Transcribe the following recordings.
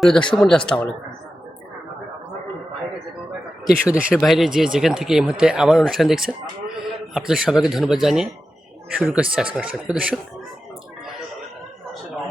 প্রিয় দর্শক দেশ দেশের বাইরে যে যেখান থেকে এই মুহূর্তে আমার অনুষ্ঠান দেখছেন, আপনাদের সবাইকে ধন্যবাদ জানিয়ে শুরু করছি আজকের অনুষ্ঠান। প্রিয় দর্শক,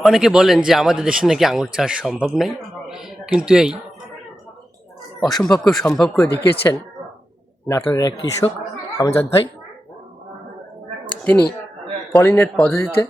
অনেকে বলেন যে আমাদের দেশে নাকি আঙুর চাষ সম্ভব নয়, কিন্তু এই অসম্ভবকে সম্ভব করে দেখিয়েছেন নাটোরের এক কৃষক আমজাদ ভাই। তিনি পলিনেট পদ্ধতিতে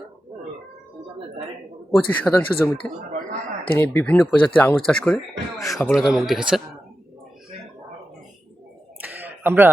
পঁচিশ শতাংশ জমিতে তিনি বিভিন্ন প্রজাতির আঙুর চাষ করে সফলতার মুখ দেখেছেন। আমরা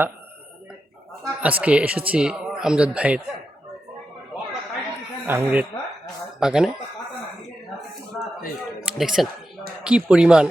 আজকে এসেছি আমজাদ ভাইয়ের আঙুরের বাগানে। দেখছেন কি পরিমাণ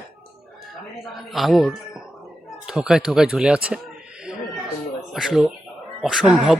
আঙুর থোকায় থোকায় ঝুলে আছে। আসলে অসম্ভব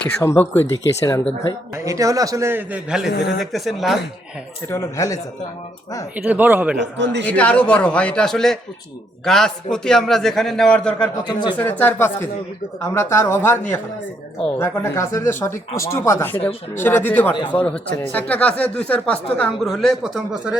কে সম্ভব করে দেখিয়েছেন আমজাদ ভাই? এটা হলো আসলে যে ভ্যালেজ এটা দেখতেছেন লাল হ্যাঁ। এটা হলো ভ্যালেজ হ্যাঁ। এটা বড় হবে না। এটা আরও বড় হয়। এটা আসলে গাছ প্রতি আমরা যেখানে নেওয়ার দরকার প্রথম বছরে চার পাঁচ কেজি আমরা তার ওভার নিয়ে ফেলাছি। যার কারণে গাছের যে সঠিক পুষ্টি উপাদান সেটা দিতে পারছি বড় হচ্ছে না। একটা গাছে দুই চার পাঁচ টাকা আঙ্গুর হলে প্রথম বছরে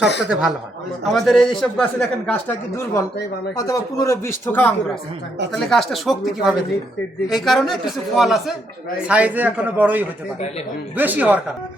সবটাতে ভালো হয়। আমাদের এই সব গাছে দেখেন গাছটা কি দুর্বল অথবা পনেরো বিশ থোকা আঙ্গুর আছে। তাহলে গাছটা শক্তি কীভাবে দিবে? এই কারণে কিছু ফল আছে, সাইজে এখনও বড়ই হতে পারে। বেশি হওয়ার কারণে।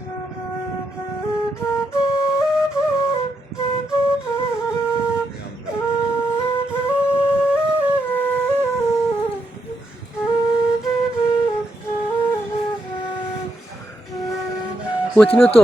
প্রতিনিয়ত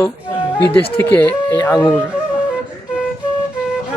বিদেশ থেকে এই আঙুর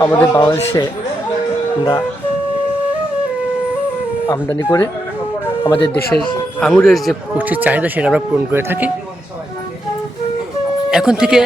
আমাদের বাংলাদেশে আমরা আমদানি করে আমাদের দেশের আঙুরের যে পুষ্টির চাহিদা সেটা আমরা পূরণ করে থাকি। এখন থেকে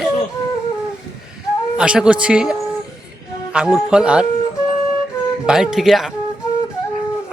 আশা করছি আঙুর ফল আর বাইরে থেকে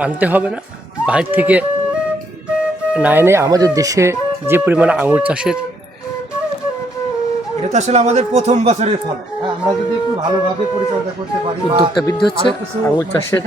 আনতে হবে না। বাইরে থেকে না এনে আমাদের দেশে যে পরিমাণ আঙুর চাষের এটা আসলে আমাদের প্রথম বছরের ফল। হ্যাঁ, আমরা যদি একটু ভালোভাবে পরিচর্যা করতে পারি উদ্যোক্তা বৃদ্ধি হচ্ছে আঙুর চাষের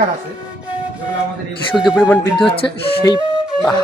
এই- কৃষকদের পরিমাণ বৃদ্ধি হচ্ছে, সেই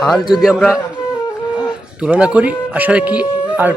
হাল যদি আমরা তুলনা করি, আশা রাখি আর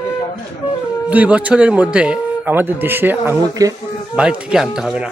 দুই বছরের মধ্যে আমাদের দেশে আঙুরকে বাইরে থেকে আনতে হবে না।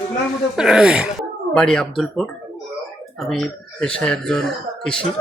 বাড়ি আব্দুলপুর। আমি পেশায় একজন কৃষি।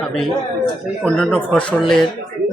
আমি অন্যান্য ফসলের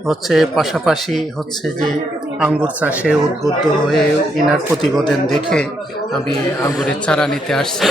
হচ্ছে পাশাপাশি হচ্ছে যে আঙ্গুর চাষে উদ্বুদ্ধ হয়ে ইনার প্রতিবেদন দেখে আমি আঙ্গুরের চারা নিতে আসছি।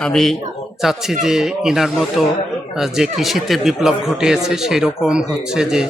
আমি চাচ্ছি যে ইনার মতো যে কৃষিতে বিপ্লব ঘটিয়েছে সেই রকম হচ্ছে যে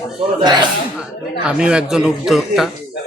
আমিও একজন উদ্যোক্তা।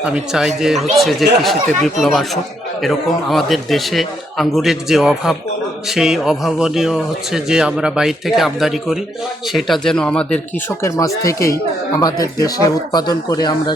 আমি চাই যে হচ্ছে যে কৃষিতে বিপ্লব আসুক। এরকম আমাদের দেশে আঙ্গুরের যে অভাব সেই অভাবনীয় হচ্ছে যে আমরা বাইর থেকে আমদানি করি সেটা যেন আমাদের কৃষকের মাঝ থেকেই আমাদের দেশে উৎপাদন করে আমরা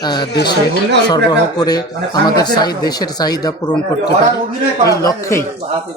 আহ, দেশে সরবরাহ করে আমাদের চাই দেশের চাহিদা পূরণ করতে পারি। এই লক্ষ্যেই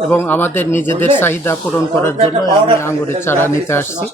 এবং আমাদের নিজেদের চাহিদা পূরণ করার জন্য আমি আঙ্গুরের চারা নিতে আসছি।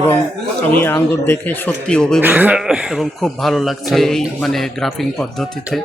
এবং আমি আঙ্গুর দেখে সত্যি অভিভূত এবং খুব ভালো লাগছে এই মানে গ্রাফিং পদ্ধতিতে।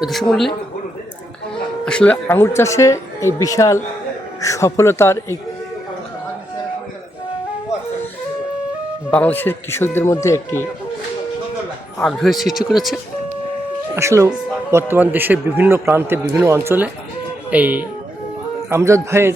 দর্শক আসলে আঙুর চাষে এই বিশাল সফলতার এই বাংলাদেশের কৃষকদের মধ্যে একটি আগ্রহের সৃষ্টি করেছে। আসলে বর্তমান দেশের বিভিন্ন প্রান্তে, বিভিন্ন অঞ্চলে এই আমজাদ ভাইয়ের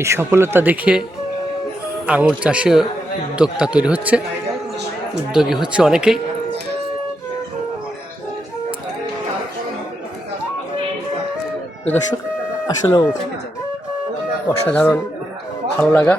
এই সফলতা দেখে আঙুর চাষে উদ্যোক্তা তৈরি হচ্ছে। উদ্যোগী হচ্ছে অনেকেই। দর্শক, আসলেও অসাধারণ, ভালো লাগা।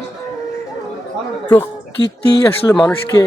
প্রকৃতি আসলে মানুষকে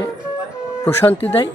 প্রশান্তি দেয়।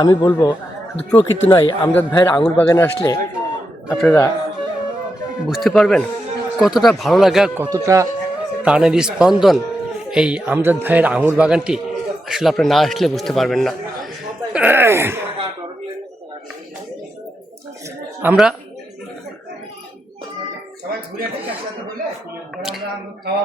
আমি বলব, শুধু প্রকৃতি নয়, আমজাদ ভাইয়ের আঙুর বাগানে আসলে আপনারা বুঝতে পারবেন কতটা ভালো লাগা, কতটা প্রাণের স্পন্দন এই আমজাদ ভাইয়ের আঙুর বাগানটি আসলে আপনারা না আসলে বুঝতে পারবেন না। আমরা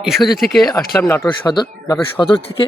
ঈশ্বরদী থেকে আসলাম নাটোর সদর নাটোর সদর থেকে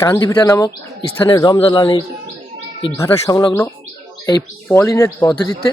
কান্দিভিটা নামক স্থানের রমজালানির ইটভাটা সংলগ্ন এই পলিনেট পদ্ধতিতে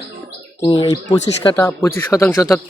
তিনি এই পঁচিশ কাটা পঁচিশ শতাংশ অর্থাৎ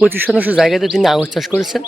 পঁচিশ শতাংশ জায়গাতে তিনি আঙুর চাষ করেছেন।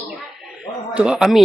তো আমি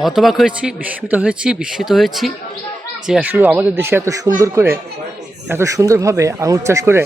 হতবাক হয়েছি, বিস্মিত হয়েছি বিস্মিত হয়েছি যে আসলে আমাদের দেশে এত সুন্দর করে এত সুন্দরভাবে আঙুর চাষ করে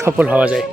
সফল হওয়া যায়।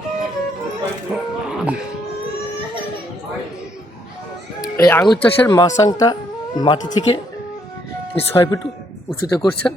এই আঙুর চাষের মাসাংটা মাটি থেকে তিনি ছয় ফিট উঁচুতে করছেন।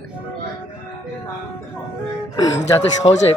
যাতে সহজে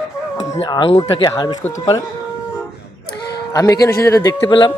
আঙুরটাকে হারভেস্ট করতে পারেন। আমি এখানে এসে যেটা দেখতে পেলাম,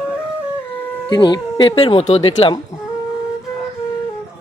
তিনি পেঁপের মতো দেখলাম,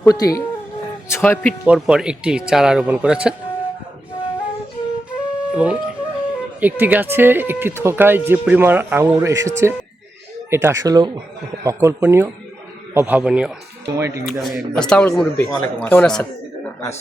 প্রতি ছয় ফিট পর পর একটি চারা রোপণ করেছেন। এবং একটি গাছে একটি থোকায় যে পরিমাণ আঙুর এসেছে এটা আসলে অকল্পনীয় অভাবনীয়। আসসালামু আলাইকুম রুব্বি কেমন আছেন? আছি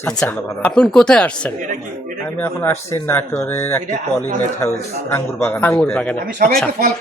আচ্ছা আপনি কোথায় আসছেন? আমি এখন আসছি নাটোরের একটি পলিনেট হাউস আঙ্গুর বাগান দেখতে। বাগানে। আচ্ছা। ফল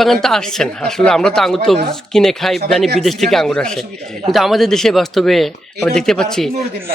বাগান তো আসছেন। আসলে আমরা তো আঙুর তো কিনে খাই জানি বিদেশ থেকে আঙুর আসে। কিন্তু আমাদের দেশে বাস্তবে আমরা দেখতে পাচ্ছি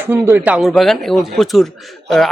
সুন্দর একটা আঙুর বাগান এবং প্রচুর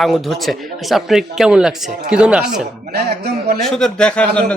আঙুর ধরছে। আচ্ছা আপনার কেমন লাগছে? কি জন্য আসছেন? মানে একদম বলে শুধু দেখার জন্য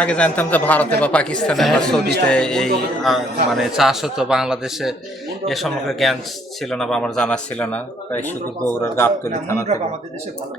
আগে জানতাম যে ভারতে বা পাকিস্তানে বা সৌদিতে এই মানে চাষ হতো বাংলাদেশে এ সম্পর্কে জ্ঞান ছিল না বা আমার জানা ছিল না। তাই শুধু বগুড়ার গাবতলি থানা থেকে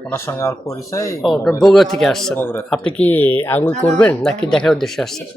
ওনার সঙ্গে আমার পরিচয় ও বগুড়া থেকে থেকে। আপনি কি আঙুর করবেন নাকি দেখার উদ্দেশ্যে আসছেন?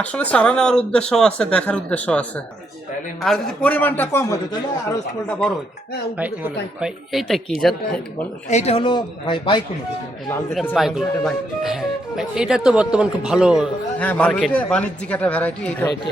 আসলে চারা নেওয়ার উদ্দেশ্য আছে দেখার উদ্দেশ্য আছে। আর যদি পরিমাণটা কম হতো তাহলে আরও ফলটা বড় হতো। ভাই ভাই এইটা কি? জান এইটা হলো ভাই লাল এটা এটা হ্যাঁ এটা তো বর্তমান খুব ভালো হ্যাঁ মার্কেট মার্কেট বাণিজ্যিক একটা ভ্যারাইটি ভ্যারাইটি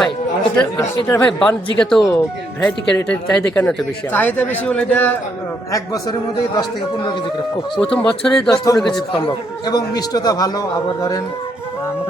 ভাই এটা এটার ভাই বাণিজ্যিকা তো ভ্যারাইটি কেন এটা চাহিদা কেন এত বেশি? চাহিদা বেশি হলে এটা এক বছরের মধ্যেই দশ থেকে পনেরো কেজি প্রথম বছরে দশ পনেরো কেজি সম্ভব। এবং মিষ্টতা ভালো আবার ধরেন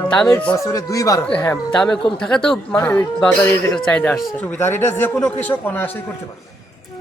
দামের- বছরে দুইবার হয়। হ্যাঁ দামে কম থাকাতেও মানে বাজারে এর একটা চাহিদা আসছে। সুবিধা আর এটা যে কোনো কৃষক অনায়াসেই করতে পারে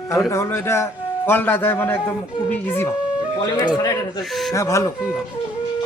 কারণটা হলো এটা ফলটা দেয় মানে একদম খুবই ইজি ভাবে। হ্যাঁ ভালো খুবই ভালো।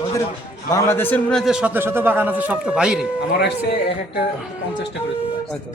আমাদের বাংলাদেশের মনে হয় যে শত শত বাগান আছে সব তো বাইরে। আমার আসছে এক একটা পঞ্চাশটা করে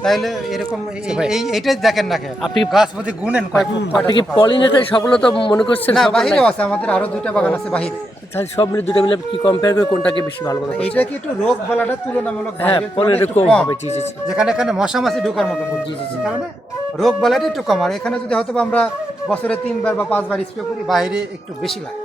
তাইলে এরকম এই- এই এইটাই দেখেন না আপনি গাছ প্রতি গুনেন আপনি কি? পলিনেটের সফলতা মনে করছেন? না বাইরেও আছে আমাদের আরও দুইটা বাগান আছে বাহিরে। তাহলে সব মিলে দুটো মিলে কি কম্পেয়ার করে কোনটাকে বেশি ভালো মনে এইটা কি একটু রোগ বলাটা তুলনামূলক হ্যাঁ পলিনেটে কম হবে জি জি জি। যেখানে এখানে মশা মাছি ঢোকার মতো জি জি জি। কারণে রোগ বলাটা একটু কম। আর এখানে যদি হয়তো আমরা বছরে তিনবার বা পাঁচবার স্প্রে করি বাইরে একটু বেশি লাগে।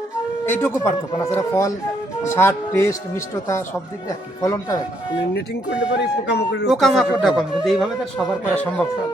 এইটুকু পার্থক্য না সেটা ফল স্বাদ টেস্ট মিষ্টতা সব দিক দিয়ে ফলনটা নেটিং করলে পরে পোকামাকড়ের পোকামাকড়টা কম। কিন্তু এইভাবে তার সবার করা সম্ভব না।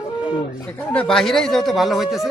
সে কারণে বাহিরেই যেহেতু ভালো হইতেছে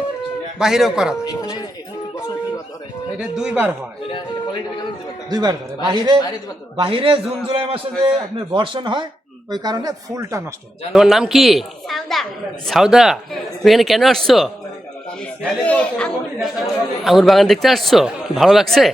বাহিরেও করা যায়। এটা দুইবার হয়। দুইবার ধরে। বাহিরে বাহিরে জুন জুলাই মাসে যে আপনার বর্ষণ হয় ওই কারণে ফুলটা নষ্ট হয়। তোমার নাম কি? সাউদা। তুমি এখানে কেন আসছো? আঙুর বাগান দেখতে আসছো? ভালো লাগছে?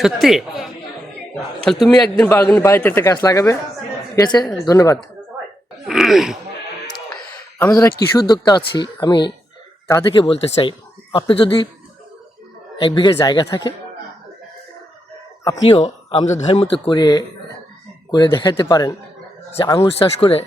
সত্যি? তাহলে তুমি একদিন বাড়িতে একটা গাছ লাগাবে। ঠিক আছে? ধন্যবাদ। আমরা যারা কৃষি উদ্যোক্তা আছি, আমি তাদেরকে বলতে চাই, আপনি যদি এক বিঘা জায়গা থাকে, আপনিও আমাদের ভাইয়ের মতো করে করে দেখাতে পারেন যে আঙুর চাষ করে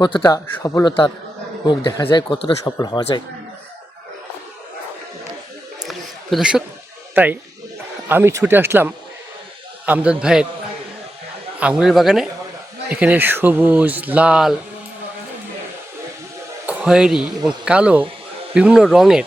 কতটা সফলতার মুখ দেখা যায়, কতটা সফল হওয়া যায়। দর্শক, তাই আমি ছুটে আসলাম আমদাদ ভাইয়ের আঙুরের বাগানে এখানে সবুজ লাল খয়েরি এবং কালো বিভিন্ন রঙের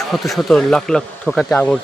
শত শত লাখ লাখ ঠোকাতে আঙুর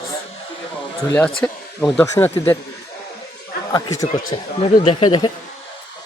ঝুলে আছে এবং দর্শনার্থীদের আকৃষ্ট করছে। আমরা দেখে দেখে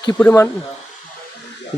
কি পরিমাণ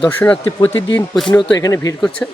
দর্শনার্থী প্রতিদিন প্রতিনিয়ত এখানে ভিড় করছে।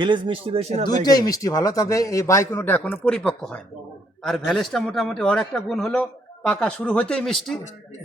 ভিলেজ মিষ্টি বেশি দুইটাই মিষ্টি ভালো তবে এই বাইকুনোটা এখনও পরিপক্ক হয়নি। আর ভ্যালেসটা মোটামুটি ওর একটা গুণ হলো পাকা শুরু হতেই মিষ্টি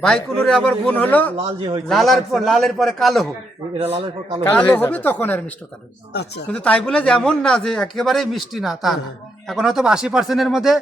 বাইকুনোর আবার গুণ হলো লাল যে হয়েছে, লালের পর লালের পরে কালো হবে এটা লালের পর কালো কালো হবে তখন আর মিষ্টতা আচ্ছা। কিন্তু তাই বলে যে এমন না যে একেবারেই মিষ্টি না তা না। এখন হয়তো আশি পার্সেন্টের মধ্যে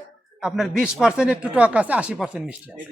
আপনার বিশ পার্সেন্ট একটু টক আছে আশি পার্সেন্ট মিষ্টি আছে।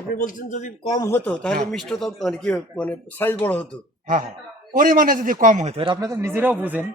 আপনি বলছেন যদি কম হতো তাহলে মিষ্টতা মানে কি মানে সাইজ বড় হতো। হ্যাঁ হ্যাঁ। পরিমাণে যদি কম হতো এটা আপনি তো নিজেরাও বুঝেন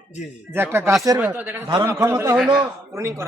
যে একটা গাছের ধারণ ক্ষমতা হলো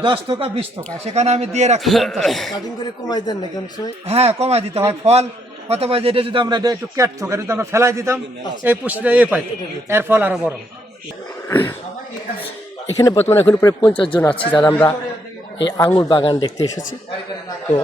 দশ টাকা বিশ টাকা। সেখানে আমি দিয়ে রাখছি পঞ্চাশ টাকা। কাটিং করে কমাই দেন না কেন হ্যাঁ কমাই দিতে হয় ফল। অথবা যেটা যদি আমরা এটা একটু ক্যাট থোকা যদি আমরা ফেলাই দিতাম এই পুষ্টিটা এ পাইতো। এর ফল আরও বড়। এখানে বর্তমানে এখন প্রায় পঞ্চাশ জন আছি যারা আমরা এই আঙুর বাগান দেখতে এসেছি। তো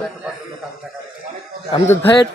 আমজাদ ভাইয়ের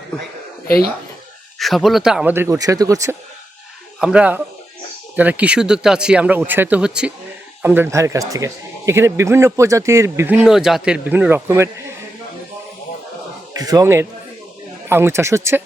এই সফলতা আমাদেরকে উৎসাহিত করছে। আমরা যারা কৃষি উদ্যোক্তা আছি, আমরা উৎসাহিত হচ্ছি আমাদের ভাইয়ের কাছ থেকে। এখানে বিভিন্ন প্রজাতির, বিভিন্ন জাতের, বিভিন্ন রকমের রঙের আঙুর চাষ হচ্ছে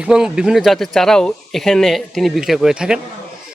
এবং বিভিন্ন জাতের চারাও এখানে তিনি বিক্রয় করে থাকেন।